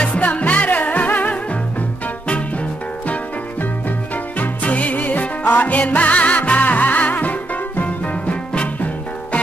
what's the matter? Tears are in my eyes,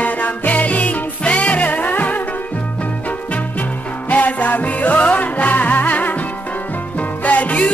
and I'm getting sadder as I realize that you,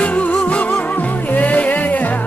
yeah, yeah, yeah,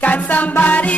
got somebody.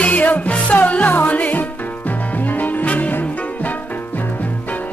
Feel so lonely.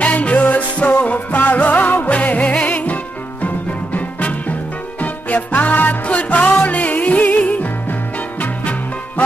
And you're so far away. If I could only,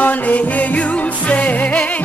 only hear you say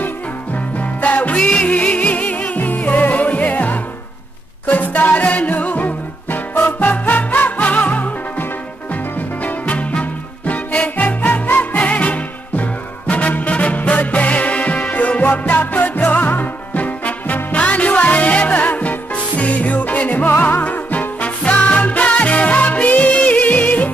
that we, oh yeah, could start anew.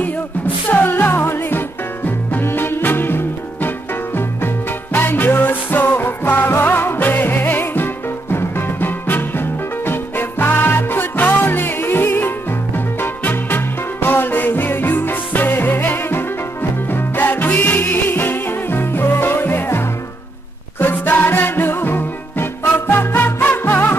so lonely. Mm-hmm. And you're so far away.